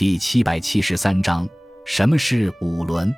第七百七十三章：什么是五伦？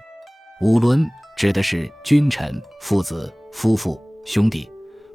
五伦指的是君臣、父子、夫妇、兄弟、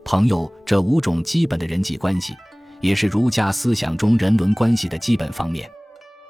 朋友这五种基本的人际关系，也是儒家思想中人伦关系的基本方面。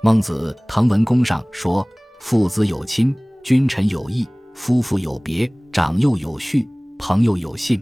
孟子《滕文公》上说：“父子有亲，君臣有义，夫妇有别，长幼有序，朋友有信。”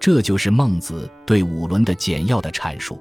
这就是孟子对五伦的简要的阐述。《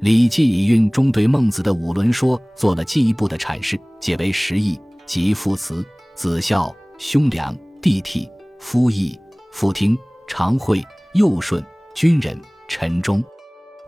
礼记·礼运》中对孟子的五伦说做了进一步的阐释，解为十义，即父慈、子孝、兄良、弟悌、夫义、妇听、长惠、幼顺、君仁、臣忠。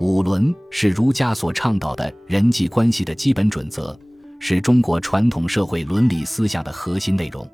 五伦是儒家所倡导的人际关系的基本准则，是中国传统社会伦理思想的核心内容。